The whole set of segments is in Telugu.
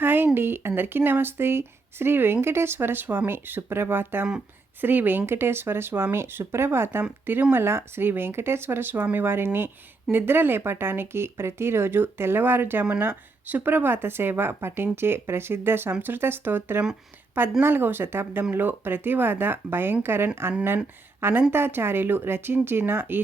హాయ్ అండి. అందరికీ నమస్తే. శ్రీ వెంకటేశ్వర స్వామి సుప్రభాతం. శ్రీ వెంకటేశ్వర స్వామి సుప్రభాతం తిరుమల శ్రీ వెంకటేశ్వర స్వామి వారిని నిద్ర లేపటానికి ప్రతిరోజు తెల్లవారుజామున సుప్రభాత సేవ పఠించే ప్రసిద్ధ సంస్కృత స్తోత్రం పద్నాలుగవ శతాబ్దంలో ప్రతివాద భయంకరన్ అన్నన్ అనంతాచార్యులు రచించిన ఈ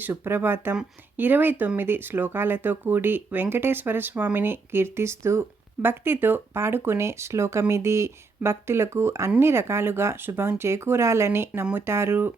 సుప్రభాతం ఇరవై తొమ్మిది శ్లోకాలతో కూడి వెంకటేశ్వర స్వామిని కీర్తిస్తూ భక్తితో పాడుకునే శ్లోకమిది. భక్తులకు అన్ని రకాలుగా శుభం చేకూరాలని నమ్ముతారు.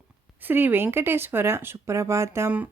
శ్రీ వెంకటేశ్వర సుప్రభాతం.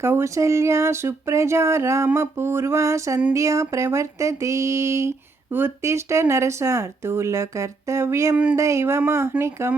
కౌసల్య సుప్రజా రామపూర్వ సంధ్యా ప్రవర్తతి. ఉత్తిష్ట నరసార్థూల కర్తవ్యం దైవమాహ్నికం.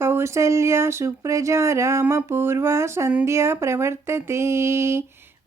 కౌసల్య సుప్రజా రామపూర్వ సంధ్యా ప్రవర్తతే.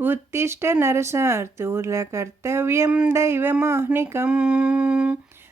उत्तिष्ठ नरसार्थूर्लकर्तव्यं दैवमाह्निकम्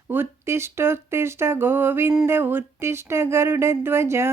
उत्तिष्ठोत्तिष्ठ गोविन्द उत्तिष्ठ गरुडध्वजा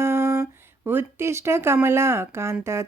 उत्तिष्ठ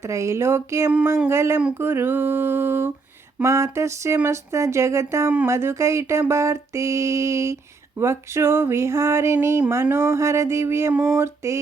त्रैलोक्यं मङ्गलं कुरु मातस्य मस्तजगतां मधुकैटभार्ती वक्षो विहारिणि मनोहरदिव्यमूर्ति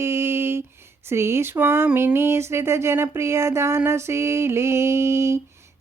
श्रीस्वामिनी श्रितजनप्रियदानशीली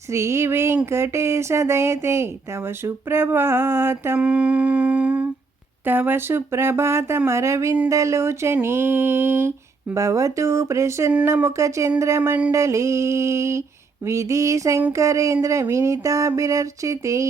శ్రీ వెంకటేశ దయతే తవ సుప్రభాతం. తవ సుప్రభాతమరవిందలోచనీ. భవతు ప్రసన్నముఖచంద్రమండలీ విధిశంకరేంద్ర వినితాభిరర్చితి.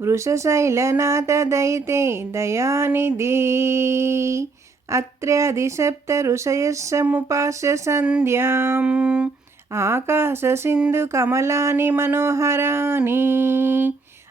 వృషశైలనాథదయితే దయానిధి. అత్ర్యాదిసప్త ఋషయస్సముపాస్య సంధ్యాం. समुपास्य सन्ध्याम् आकाशसिन्धुकमलानि मनोहराणि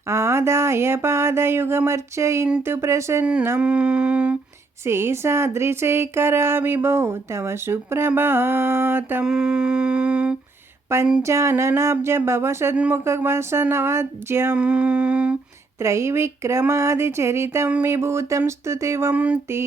आदाय पादयुगमर्चयन्तु प्रसन्नं शेषाद्रिशेखरा विभो तव सुप्रभातम् पञ्चाननाब्जभवसन्मुखवसनवाज्यं त्रैविक्रमादिचरितं विभूतं स्तुतिवन्ति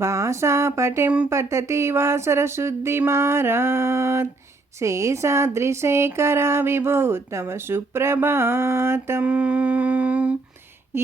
भाषापटिं पठति वासरशुद्धिमारात् शेषाद्रिशेखरा विभो तव सुप्रभातम्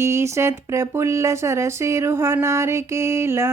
ईषत्प्रफुल्लसरसिरुहनारिकेला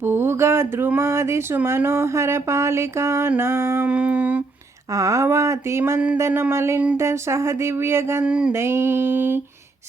पूगाद्रुमादिसुमनोहरपालिकानाम् आवातिमन्दनमलिन्दसह दिव्यगन्धै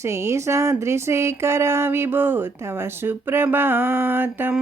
शेषाद्रिशेखरा विभो तव सुप्रभातम्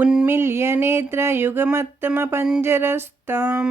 उन्मिल्यनेत्रयुगमत्तमपञ्जरस्तां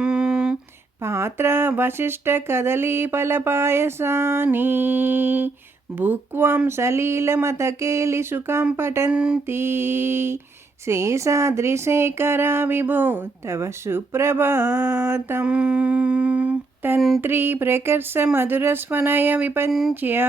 पात्रवशिष्टकदलीफलपायसानि भुक्वां सलीलमतकेलिसुखं पठन्ति शेषाद्रिशेखरा विभो तव सुप्रभातम् तन्त्री प्रकर्षमधुरस्वनय विपञ्च्य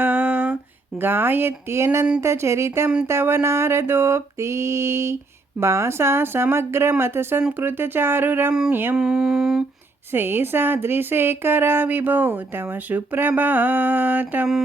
गायत्यनन्तचरितं तव नारदोक्ति भाषा समग्रमतसंकृतचारुरम्यं शेषाद्रिशेखरा विभो तव सुप्रभातम्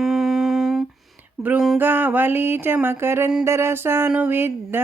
भृङ्गावली च मकरन्दरसानुविद्ध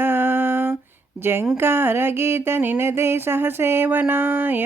जङ्कारगीतनिनदे सहसेवनाय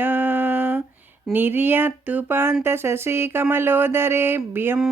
निर्यात्तुपान्तशशिकमलोदरेभ्यं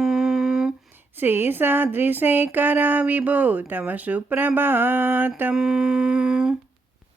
शेषाद्रिशेखरा विभो तव सुप्रभातम्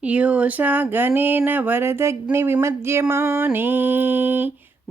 योषा गणेन वरदग्निविमध्यमाने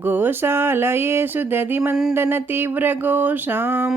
गोशालयेषु दधिमन्दनतीव्रघोषां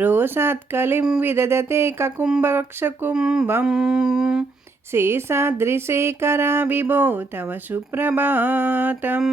रोषात्कलिं विदधते ककुम्भवक्षकुम्भम् శేషాద్రిశేఖర విభో తవ సుప్రభాతం.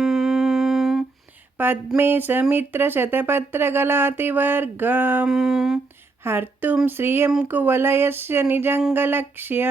పద్మే సమిత్రశతపత్రగలాతివర్గం హర్తుం శ్రియం కువలయస్య నిజంగలక్ష్య.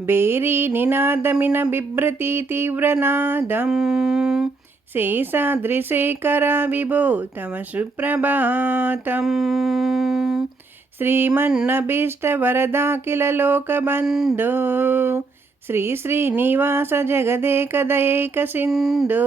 బేరీ నినాదమిన బిభ్రతి తీవ్రనాదం. శేషాద్రిశేఖర విభో తవ సుప్రభాతం. ಶ್ರೀಮನ್ನಭೀಷ್ಟವರದಾಖಿಲೋಕಬಂಧೋ ಶ್ರೀ ಶ್ರೀನಿವಾಸ ಜಗದೇಕದೈಕಸಿಂಧೋ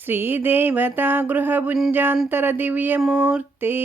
ಶ್ರೀದೇವತಾ ಗೃಹಭುಂಜಾಂತರ ದಿವ್ಯಮೂರ್ತಿ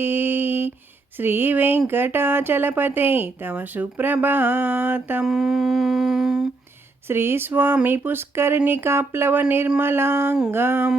శ్రీ వెంకటాచలపతే తవ సుప్రభాతం శ్రీ స్వామి పుష్కరిణి కాప్లవ నిర్మలాంగం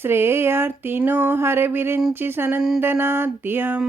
श्रेयार्तिनो हरविरिञ्चि सनन्दनाद्यं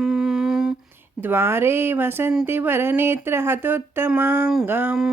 द्वारे वसन्ति वरनेत्रहतोत्तमाङ्गम्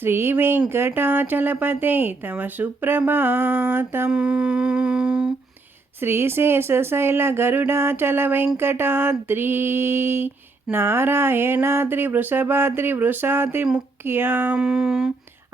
श्रीवेङ्कटाचलपते तव सुप्रभातम् श्रीशेषशैलगरुडाचलवेङ्कटाद्रि नारायणाद्रिवृषभाद्रिवृषाद्रिमुख्याम्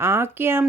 आख्यां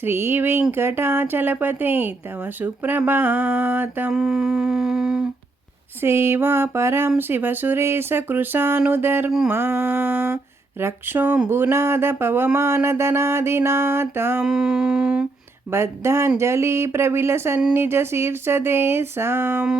శ్రీ వెంకటాచలపతే తవ సుప్రభాతం. సేవా పరం శివసురేశ కృషానుధర్మా రక్షోంబునాద పవమానదనాదినాథం బద్ధాంజలి ప్రవిలసన్నిజ శీర్షదేశాం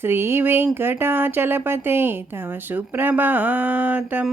శ్రీ వెంకటాచలపతే తవ సుప్రభాతం.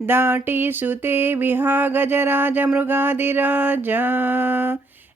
ದಾಟೀಸುತೆ ವಿಹಾಗಜರಾಜಮೃಗಾಧಿರಾಜ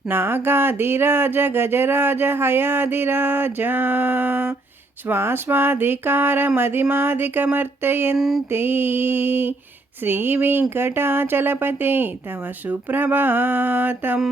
ನಾಗಾಧಿರಾಜ ಗಜರಾಜ ಹಯಾಧಿರಾಜ ಸ್ವಾಸ್ವಾಧಿಕಾರ ಮದಿಮಾಧಿಕಮರ್ತೆಯಂತೆ శ్రీ వెంకటాచలపతే తవ సుప్రభాతం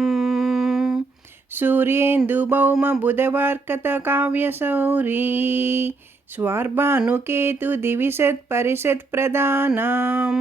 సూర్యేందు భౌమ బుధవార్కత కావ్యసౌరీ श्रीवेङ्कटाचलपते तव सुप्रभातम् सूर्येन्दुभौमबुधवार्कतकाव्यसौरी स्वार्भानुकेतुदिविशत्परिषत्प्रदानां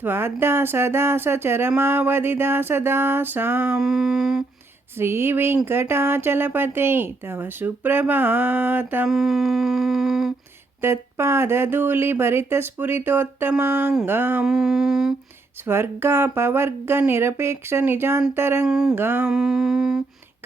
त्वाद्दासदासचरमावधिदासदासां श्रीवेङ्कटाचलपते तव सुप्रभातम् तत्पादधूलिभरितस्फुरितोत्तमाङ्गं स्वर्गापवर्गनिरपेक्षनिजान्तरङ्गं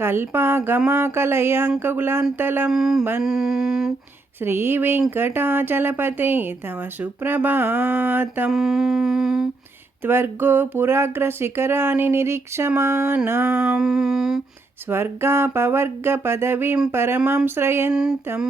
कल्पागमाकलयाङ्ककुलान्तलम्बन् श्रीवेङ्कटाचलपते तव सुप्रभातम् त्वर्गो पुराग्रशिखराणि निरीक्षमाणां स्वर्गापवर्गपदवीं परमं श्रयन्तं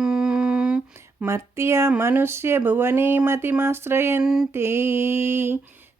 मर्त्य मनुष्यभुवने मतिमाश्रयन्ते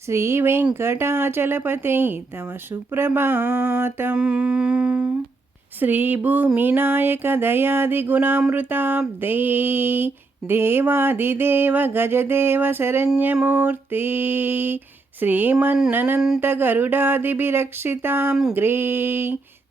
श्रीवेङ्कटाचलपते तव सुप्रभातम् శ్రీభూమినాయక దయాది గుణామృతాబ్దే దేవాదిదేవ గజదేవ శరణ్యమూర్తి శ్రీమన్ననంత గరుడాదిభిరక్షితాం గ్రే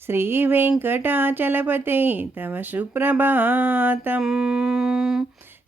శ్రీ వెంకటాచలపతే తవ సుప్రభాతం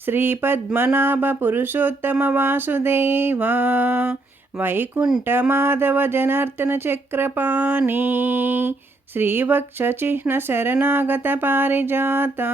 శ్రీపద్మనాభ పురుషోత్తమ వాసుదేవా వైకుంఠమాధవ జనార్దన చక్రపాణి जनार्दनचक्रपाणि श्रीवक्षचिह्नशरणागतपारिजाता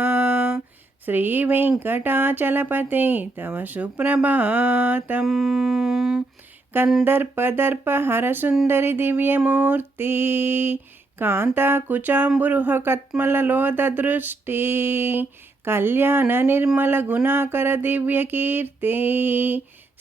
श्रीवेङ्कटाचलपते तव सुप्रभातम् कन्दर्पदर्पहरसुन्दरि दिव्यमूर्ति कान्ताकुचाम्बुरुहकत्मललोददृष्टि कल्याणनिर्मलगुणाकरदिव्यकीर्ते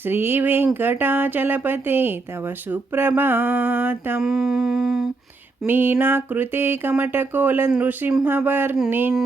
श्रीवेङ्कटाचलपते तव सुप्रभातम् मीनाकृते कमटकोलनृसिंहवर्णिन्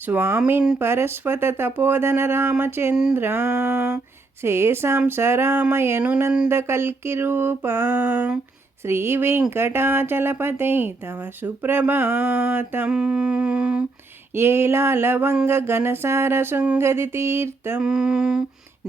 स्वामिन् परस्वततपोधनरामचन्द्र शेषां स रामयनुनन्दकल्किरूपा श्रीवेङ्कटाचलपते तव सुप्रभातम् ఏలాలవంగఘనసారశృంగదితీర్థం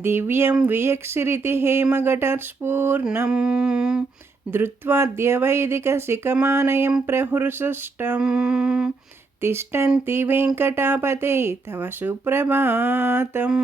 దివ్యం వియక్షిరితి హేమఘటస్ఫూర్ణం धृत्वाद्यवैदिकशिखमानयं प्रहृसष्टं तिष्ठन्ति वेङ्कटापते तव सुप्रभातम्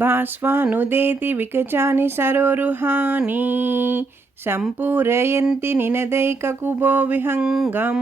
भास्वानुदेति विकचानि सरोरुहानि सम्पूरयन्ति निनदैककुबो विहङ्गं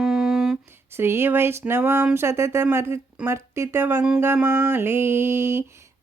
श्रीवैष्णवां सततमर् मर्तितवङ्गमाले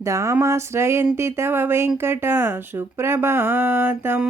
దామాశ్రయంతి తవ వెంకట సుప్రభాతం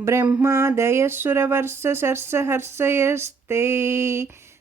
బ్రహ్మాదయసురవర్షసర్సహర్షయస్తే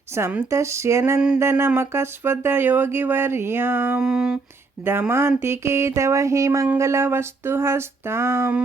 సంతస్య నందనమకస్వతయోగివర్యాం దమాంతికే తవ హి మంగళవస్తుహస్తాం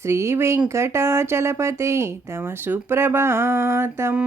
శ్రీవెంకటాచలపతి తవ సుప్రభాతం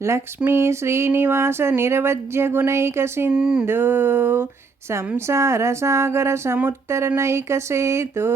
లక్ష్మీ శ్రీనివాస నిరవధ్య సింధు సంసార సాగర సముత్తర నైక సేతు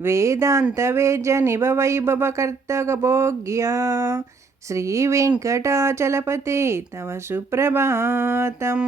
వేదాంత వేద్య నిభవైభవకర్తక భోగ్యా శ్రీ వెంకటాచలపతే తవ సుప్రభాతం.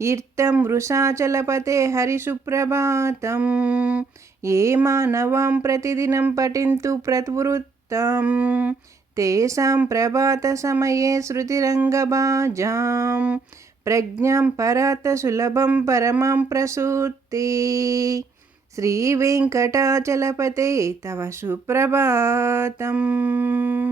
ఇర్తం వృషాచలపతే హరిసుప్రభాతం ఏ మానవాం ప్రతిదినం పఠింతు ప్రవృత్తం తేషాం ప్రభాత సమయే శృతిరంగబాజాం ప్రజ్ఞాం పరాత సులభం పరమాం ప్రసూతి. శ్రీవేంకటాచలపతే తవ సుప్రభాతం.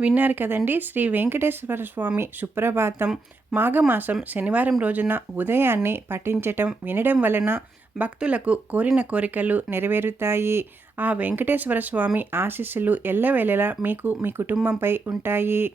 విన్నారు కదండి శ్రీ వెంకటేశ్వర స్వామి సుప్రభాతం. మాఘమాసం శనివారం రోజున ఉదయాన్నే పఠించటం వినడం వలన భక్తులకు కోరిన కోరికలు నెరవేరుతాయి. ఆ వెంకటేశ్వర స్వామి ఆశీస్సులు ఎల్లవేళలా మీకు మీ కుటుంబంపై ఉంటాయి.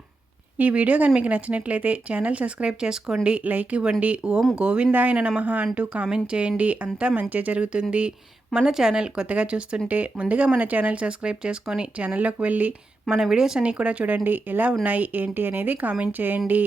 ఈ వీడియో కానీ మీకు నచ్చినట్లయితే ఛానల్ సబ్స్క్రైబ్ చేసుకోండి లైక్ ఇవ్వండి ఓం గోవిందాయన నమ అంటూ కామెంట్ చేయండి. అంతా మంచి జరుగుతుంది. మన ఛానల్ కొత్తగా చూస్తుంటే ముందుగా మన ఛానల్ సబ్స్క్రైబ్ చేసుకొని ఛానల్లోకి వెళ్ళి మన వీడియోస్ అన్నీ కూడా చూడండి. ఎలా ఉన్నాయి ఏంటి అనేది కామెంట్ చేయండి.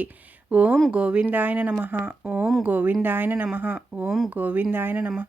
ఓం గోవిందాయన నమ ఓం గోవిందాయన నమ ఓం గోవిందాయన నమ.